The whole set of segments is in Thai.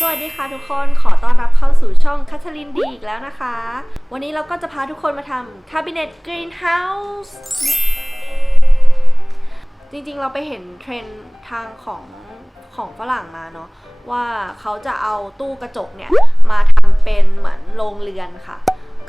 สวัสดีค่ะทุกคนขอต้อนรับเข้าสู่ช่องคัทลินดีอีกแล้วนะคะ วันนี้เราก็จะพาทุกคนมาทำ Cabinet Greenhouse จริงๆเราไปเห็นเทรนด์ทางของของฝรั่งมาเนาะว่าเขาจะเอาตู้กระจกเนี่ย มาทำเป็นเหมือนโรงเรือนค่ะ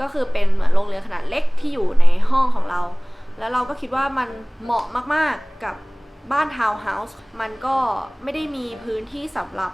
ก็คือเป็นเหมือนโรงเรือนขนาดเล็กที่อยู่ในห้องของเรา แล้วเราก็คิดว่ามันเหมาะมากๆกับ บ้านทาวน์เฮาส์มันก็ไม่ได้มีพื้นที่สำหรับ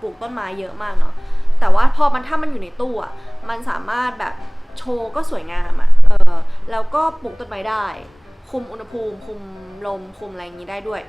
ปลูกต้นไม้เยอะมากเนาะแต่ว่าพอมันถ้ามันอยู่ในตู้อะมันสามารถแบบโชว์ก็สวยงามอะเออแล้วก็ปลูกต้นไม้ได้ คุมอุณหภูมิ คุมลมคุมอะไรอย่างนี้ได้ด้วย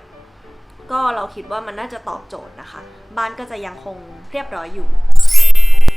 ก็เราคิดว่ามันน่าจะตอบโจทย์นะคะ บ้านก็จะยังคงเรียบร้อยอยู่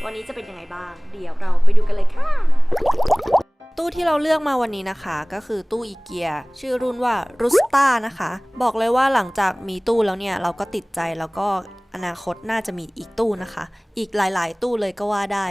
วันนี้จะเป็นยังไงบ้าง เดี๋ยวเราไปดูกันเลยค่ะ ตู้ที่เราเลือกมาวันนี้นะคะ ก็คือตู้อีเกียชื่อรุ่นว่ารุสตานะคะ บอกเลยว่าหลังจากมีตู้แล้วเนี่ย เราก็ติดใจแล้วก็อนาคตน่าจะมีอีกตู้นะคะ อีกหลาย ๆ ตู้เลยก็ว่าได้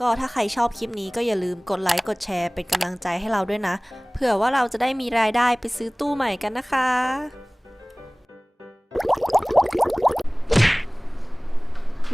ก็ถ้าใครชอบคลิปนี้ก็อย่าลืมกดไลค์กดแชร์เป็นกำลังใจให้เราด้วยนะ เผื่อว่าเราจะได้มีรายได้ไปซื้อตู้ใหม่กันนะคะ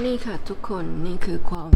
นี่ค่ะทุกคนนี่คือความ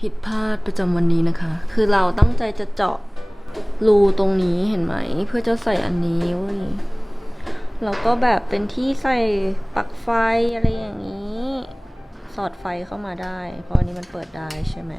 ผิดพลาดประจำวันนี้นะคะ คือเราตั้งใจจะเจาะรูตรงนี้เห็นไหม เพื่อจะใส่อันนี้เว้ยเราก็แบบเป็นที่ใส่ปลั๊กไฟอะไรอย่างนี้ สอดไฟเข้ามาได้ เพราะอันนี้มันเปิดได้ใช่ไหม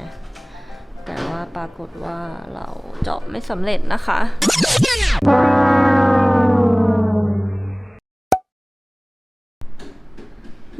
แต่ว่าปรากฏว่าเราเจาะไม่สำเร็จนะคะ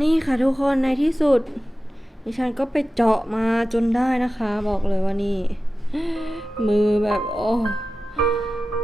นี่ค่ะทุกคนในที่สุด ดิฉันก็ไปเจาะมาจนได้นะคะ บอกเลยว่านี่ มือแบบโอ้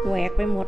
แหวกไปหมด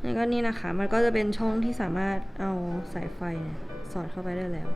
แล้วก็นี่นะคะ มันก็จะเป็นช่องที่สามารถเอาสายไฟเนี่ยสอดเข้าไปได้แล้ว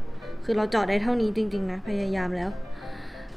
คือเราเจาะได้เท่านี้จริง ๆ นะ พยายามแล้ว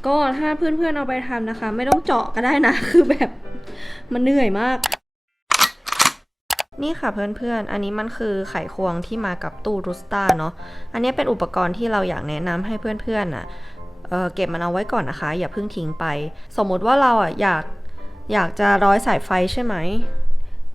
ก็ถ้าเพื่อนๆเอาไปทำนะคะ ไม่ต้องเจาะก็ได้นะ คือแบบมันเหนื่อยมาก นี่ค่ะเพื่อนๆ อันนี้มันคือไขควงที่มากับตู้รูสตาเนาะ อันนี้เป็นอุปกรณ์ที่เราอยากแนะนำให้เพื่อนๆน่ะเอ่อเก็บมันเอาไว้ก่อนนะคะ อย่าเพิ่งทิ้งไป สมมุติว่าเราอะอยากอยากจะร้อยสายไฟใช่ไหม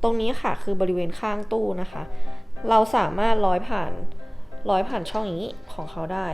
ตรงนี้ค่ะคือบริเวณข้างตู้นะคะ เราสามารถร้อยผ่านร้อยผ่านช่องนี้ของเขาได้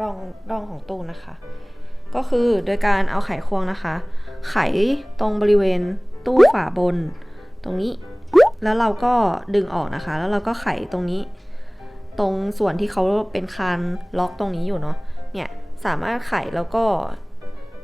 ร่องร่องของตู้นะคะ ก็คือโดยการเอาไขควงนะคะ ไขตรงบริเวณตู้ฝาบน ตรงนี้ แล้วเราก็ดึงออกนะคะ แล้วเราก็ไขตรงนี้ ตรงส่วนที่เขาเป็นคานล็อกตรงนี้อยู่เนาะ เนี่ยสามารถไขแล้วก็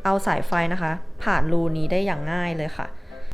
เอาสายไฟนะคะ ผ่านรูนี้ได้อย่างง่ายเลยค่ะ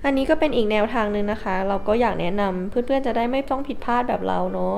อันนี้ก็เป็นอีกแนวทางหนึ่งนะคะ เราก็อยากแนะนำเพื่อนๆจะได้ไม่ต้องผิดพลาดแบบเราเนาะ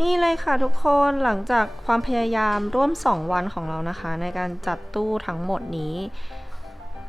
นี่เลยค่ะทุกคนหลังจากความพยายามร่วม 2 วันของเรานะคะ ในการจัดตู้ทั้งหมดนี้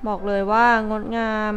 บอกเลยว่างดงาม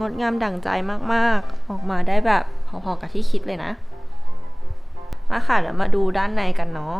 งดงามดั่งใจมากๆ ออกมาได้แบบพอๆกับที่คิดเลยนะมาค่ะเดี๋ยวมาดูด้านในกันเนาะ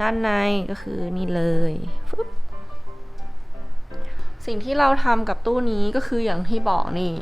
ด้านในก็คือนี่เลยฟึบสิ่งที่เราทำกับตู้นี้ก็คืออย่างที่บอกนี่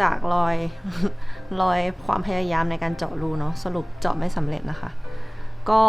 จากรอยรอยความพยายามในการเจาะรูเนาะสรุปเจาะไม่สำเร็จนะคะ ก็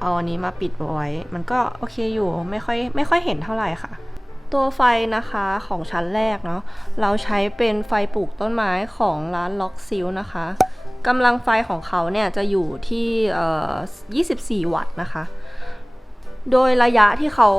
เอาอันนี้มาปิดไว้ มันก็โอเคอยู่ไม่ค่อยไม่ค่อยเห็นเท่าไหร่ค่ะ ตัวไฟนะคะของชั้นแรกเนาะเราใช้เป็นไฟปลูกต้นไม้ของร้านล็อกซิลนะคะกำลังไฟของเขาเนี่ยจะอยู่ที่24 วัตต์นะคะ โดยระยะที่เขา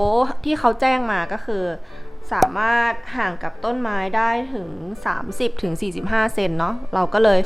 ที่เขาแจ้งมาก็คือ สามารถห่างกับต้นไม้ได้ถึง 30ถึงเซนเนาะเราก็เลย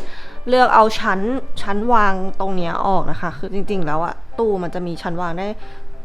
เลือกเอาชั้นชั้นวางตรงเนี้ยออกนะคะ คือจริงๆแล้วอะตู้มันจะมีชั้นวางได้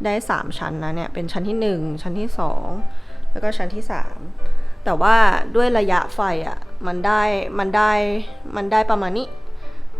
ได้ 3 ชั้นนะเนี่ย เป็นชั้นที่ 1 ชั้นที่ 2 แล้วก็ชั้นที่ 3 แต่ว่าด้วยระยะไฟอะมันได้มันได้มันได้ประมาณนี้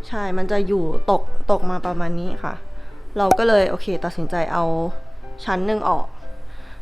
ใช่มันจะอยู่ตกตกมาประมาณนี้ค่ะ เราก็เลยโอเค ตัดสินใจเอาชั้นหนึ่งออก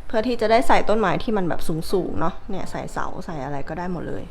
เพื่อที่จะได้ใส่ต้นไม้ที่มันแบบสูงๆเนาะเนี่ยใส่เสาใส่อะไรก็ได้หมดเลย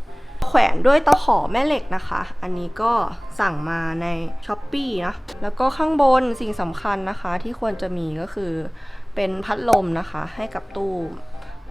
แขวนด้วยตะขอแม่เหล็กนะคะ อันนี้ก็สั่งมาใน s h อ p e e นะแล้วก็ข้างบนสิ่งสำคัญนะคะ ที่ควรจะมีก็คือเป็นพัดลมนะคะ ให้กับตู้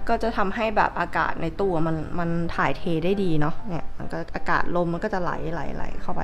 ก็จะทำให้แบบอากาศในตู้มันมันถ่ายเทได้ดีเนาะเนี่ยมันก็อากาศลมมันก็จะไหลไหลไหลเข้าไป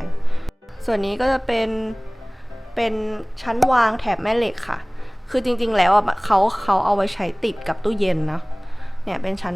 ส่วนนี้ก็จะเป็นเป็นชั้นวางแถบแม่เหล็กค่ะ คือจริง ๆ แล้วอะเขาเขาเอาไว้ใช้ติดกับตู้เย็นนะ เนี่ยเป็นชั้น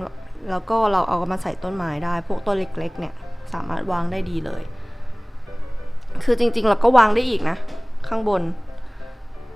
แล้วก็เราเอามาใส่ต้นไม้ได้ พวกต้นเล็ก ๆ เนี่ย สามารถวางได้ดีเลย คือจริง ๆ เราก็วางได้อีกนะ ข้างบน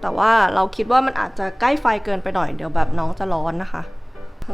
แต่ว่าเราคิดว่ามันอาจจะใกล้ไฟเกินไปหน่อยเดี๋ยวแบบน้องจะร้อนนะคะ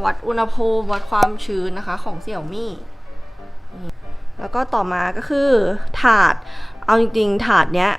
วัดอุณหภูมิวัดความชื้นนะคะของเสี่ยวมี่แล้วก็ต่อมาก็คือถาด เอาจริงๆ ถาดเนี้ย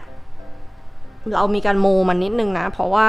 เรามีการโมมันนิดนึงนะ เพราะว่า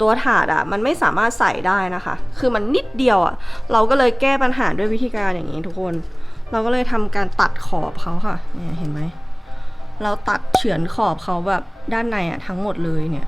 ตัวถาดอะ่ะมันไม่สามารถใส่ได้นะคะ คือมันนิดเดียวอะ่ะเราก็เลยแก้ปัญหาด้วยวิธีการอย่างนี้ทุกคน เราก็เลยทำการตัดขอบเขาค่ะเนี่ยเห็นไหมเราตัดเฉือนขอบเขาแบบด้านในอะ่ะทั้งหมดเลยเนี่ย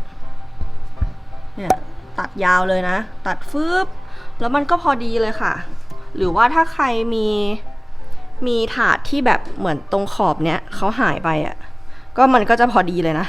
เนี่ยตัดยาวเลยนะ ตัดฟืบแล้วมันก็พอดีเลยค่ะ หรือว่าถ้าใครมีมีถาดที่แบบเหมือนตรงขอบเนี้ยเขาหายไปอะ่ะก็มันก็จะพอดีเลยนะ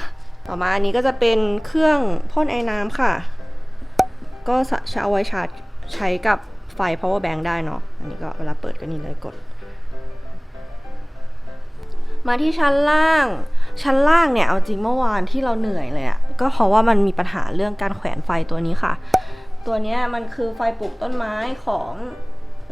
ต่อมาอันนี้ก็จะเป็นเครื่องพ่นไอ้น้ำค่ะ ก็จะเอาไว้ชาร์จใช้กับไฟ power bank ได้เนาะ อันนี้ก็เวลาเปิดก็นี่เลยกด มาที่ชั้นล่าง ชั้นล่างเนี่ยเอาจริงเมื่อวานที่เราเหนื่อยเลยอะก็เพราะว่ามันมีปัญหาเรื่องการแขวนไฟตัวนี้ค่ะ ตัวนี้มันคือไฟปลูกต้นไม้ของ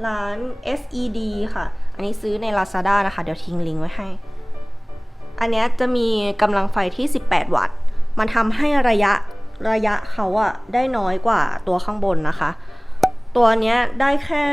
ร้าน SED ค่ะ อันนี้ซื้อใน Lazada นะคะ เดี๋ยวทิ้งลิงก์ไว้ให้ อันนี้จะมีกำลังไฟที่ 18 วัตต์ มันทำให้ระยะระยะเขาอะได้น้อยกว่าตัวข้างบนนะคะ ตัวเนี้ยได้แค่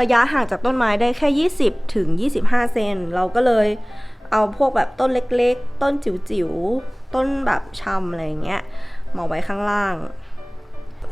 ระยะห่างจากต้นไม้ได้แค่ 20 ถึง 25 เซน เราก็เลยเอาพวกแบบต้นเล็กๆ ต้นจิ๋วๆ ต้นแบบชำอะไรอย่างเงี้ยมาไว้ข้างล่าง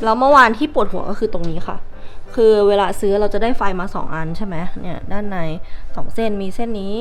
แล้วเมื่อวานที่ปวดหัวก็คือตรงนี้ค่ะ คือเวลาซื้อเราจะได้ไฟมา 2 อันใช่ไหมเนี่ยด้านใน 2 เส้นมีเส้นนี้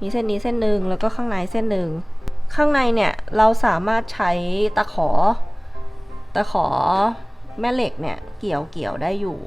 มีเส้นนี้เส้นหนึ่งแล้วก็ข้างในเส้นหนึ่ง ข้างในเนี่ยเราสามารถใช้ตะขอ ตะขอแม่เหล็กเนี่ยเกี่ยวเกี่ยวได้อยู่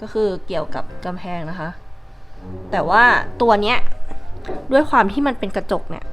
ก็คือเกี่ยวกับกำแพงนะคะ แต่ว่าตัวเนี้ยด้วยความที่มันเป็นกระจกเนี่ย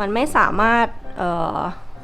มันไม่สามารถ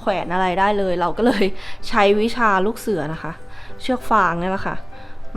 แขวนอะไรได้เลย เราก็เลยใช้วิชาลูกเสือนะคะ เชือกฟางเนี่ยแหละค่ะ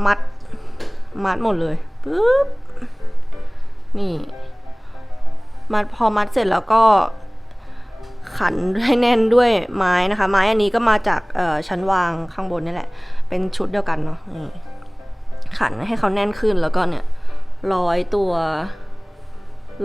มัด มัดหมดเลย ปึ๊บ นี่ มัดพอมัดเสร็จแล้วก็ขันให้แน่นด้วยไม้นะคะ ไม้อันนี้ก็มาจากชั้นวางข้างบนนี่แหละ เป็นชุดเดียวกันเนาะขันให้เขาแน่นขึ้นแล้วก็เนี่ยร้อยตัว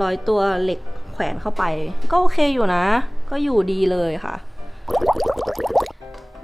ร้อยตัวเหล็กแขวนเข้าไป ก็โอเคอยู่นะ ก็อยู่ดีเลยค่ะ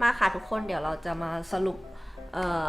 มาค่ะทุกคนเดี๋ยวเราจะมาสรุป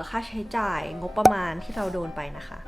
ค่าใช้จ่ายงบประมาณที่เราโดนไปนะคะ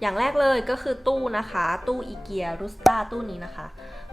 อย่างแรกเลยก็คือตู้นะคะ ตู้อีเกียรูสตาตู้นี้นะคะ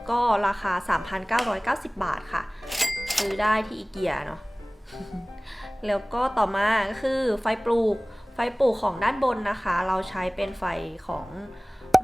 ก็ราคา 3,990 บาทค่ะ ซื้อได้ที่อีเกียเนาะแล้วก็ต่อมาก็คือไฟปลูก ไฟปลูกของด้านบนนะคะ เราใช้เป็นไฟของ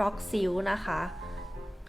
Rock s i l นะคะ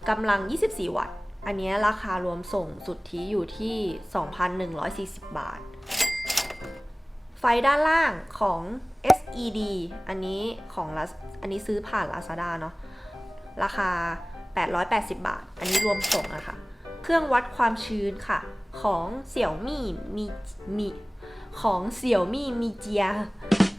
กำลัง 24 วัตต์ อันนี้ราคารวมส่งสุดทธิอยู่ที่ 2,140 บาท ไฟด้านล่างของ SED อันนี้ของอันนี้ซื้อผ่าน Lazada เนาะราคา 880 บาท อันนี้รวมส่งนะคะ เครื่องวัดความชื้นค่ะ ของเสี่ยวมี่มีมีของเสี่ยวมี่มีเจีย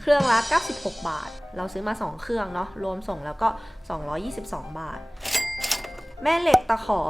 เครื่องละ 96 บาท เราซื้อมา 2 เครื่องเนาะรวมส่งแล้วก็ 222 บาท แม่เหล็กตะขอ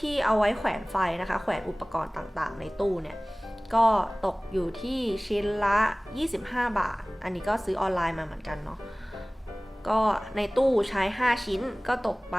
ที่เอาไว้แขวนไฟนะคะ แขวนอุปกรณ์ต่างๆ ในตู้เนี่ย ก็ตกอยู่ที่ชิ้นละ 25 บาท อันนี้ก็ซื้อออนไลน์มาเหมือนกันเนาะก็ในตู้ใช้ 5 ชิ้นก็ตกไป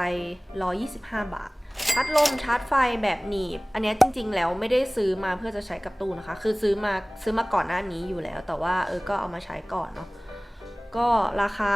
125 บาท พัดลมชาร์จไฟแบบหนีบ อันนี้จริง ๆ แล้วไม่ได้ซื้อมาเพื่อจะใช้กับตู้นะคะ คือซื้อมาซื้อมาก่อนหน้านี้อยู่แล้ว แต่ว่าเออก็เอามาใช้ก่อนเนาะก็ราคา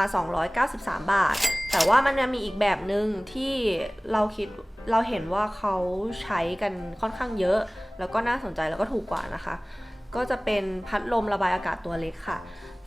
293 บาท แต่ว่ามันจะมีอีกแบบหนึ่งที่เราคิดเราเห็นว่าเขาใช้กันค่อนข้างเยอะ แล้วก็น่าสนใจแล้วก็ถูกกว่านะคะ ก็จะเป็นพัดลมระบายอากาศตัวเล็กค่ะ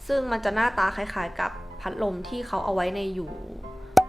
ซึ่งมันจะหน้าตาคล้ายๆ กับพัดลมที่เขาเอาไว้ในอยู่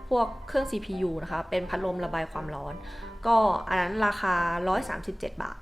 พวกเครื่อง CPU นะคะ เป็นพัดลมระบายความร้อน ก็อันนั้นราคา 137 บาท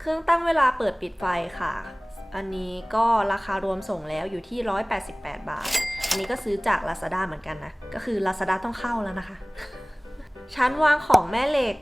เครื่องตั้งเวลาเปิดปิดไฟค่ะ อันนี้ก็ราคารวมส่งแล้วอยู่ที่ 188 บาท อันนี้ก็ซื้อจาก Lazada เหมือนกันนะ ก็คือ Lazada ต้องเข้าแล้วนะคะ ชั้นวางของแม่เหล็ก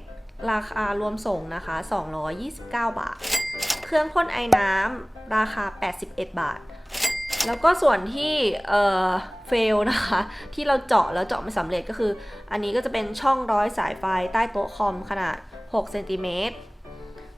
ราคารวมส่งนะคะ 229 บาท เครื่องพ่นไอ้น้ำราคา 81 บาท แล้วก็ส่วนที่เอ่อเฟลนะคะ ที่เราเจาะแล้วเจาะไม่สำเร็จก็คือ อันนี้ก็จะเป็นช่องร้อยสายไฟใต้โต๊ะคอมขนาด6เซนติเมตร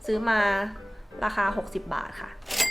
ซื้อมาราคา 60 บาทค่ะ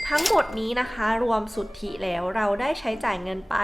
ทั้งหมดนี้นะคะรวมสุทธิแล้วเราได้ใช้จ่ายเงินไป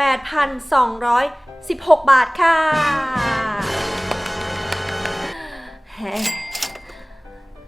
8,216 บาทค่ะ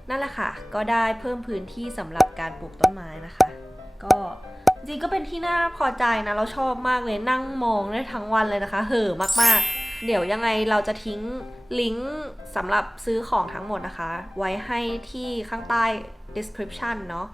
นั่นแหละค่ะ ก็ได้เพิ่มพื้นที่สำหรับการปลูกต้นไม้นะคะ ก็จริงก็เป็นที่น่าพอใจนะ เราชอบมากเลยนั่งมองได้ทั้งวันเลยนะคะ เห่อะมากๆ เดี๋ยวยังไงเราจะทิ้งลิงก์สำหรับซื้อของทั้งหมดนะคะ ไว้ให้ที่ข้างใต้ description เนาะ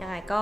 ยังไงก็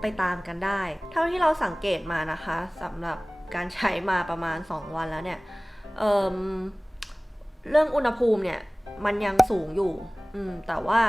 ไปตามกันได้ เท่าที่เราสังเกตมานะคะสำหรับการใช้มาประมาณ 2 วันแล้วเนี่ยเเรื่องอุณหภูมิเนี่ยมันยังสูงอยู่แต่ว่า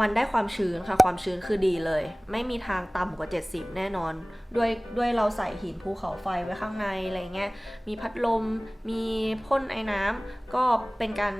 มันได้ความชื้นค่ะ ความชื้นคือดีเลย ไม่มีทางต่ำกว่า 70 แน่นอน ด้วยด้วยเราใส่หินภูเขาไฟไว้ข้างในอะไรเงี้ย มีพัดลม มีพ่นไอ้น้ำก็เป็นการ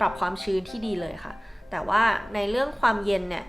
ปรับความชื้นที่ดีเลยค่ะ แต่ว่าในเรื่องความเย็นเนี่ย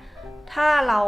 ถ้าเรา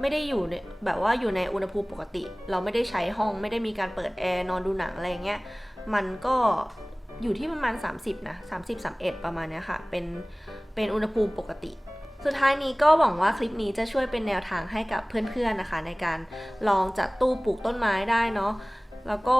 ไม่ได้อยู่ในแบบว่าอยู่ในอุณหภูมิปกติ เราไม่ได้ใช้ห้องไม่ได้มีการเปิดแอร์นอนดูหนังอะไรเงี้ย มันก็อยู่ที่ประมาณ 30 นะ 30 31 ประมาณเนี้ยค่ะ เป็น เป็นอุณหภูมิปกติ สุดท้ายนี้ก็หวังว่าคลิปนี้จะช่วยเป็นแนวทางให้กับเพื่อนๆนะคะ ในการลองจัดตู้ปลูกต้นไม้ได้เนาะ แล้วก็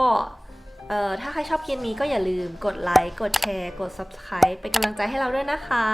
เอ่อถ้าใครชอบคลิปนี้ก็อย่าลืมกดไลค์ กดแชร์ กด Subscribe เป็นกำลังใจให้เราด้วยนะคะ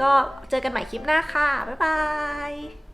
ก็เจอกันใหม่คลิปหน้าค่ะ บ๊ายบาย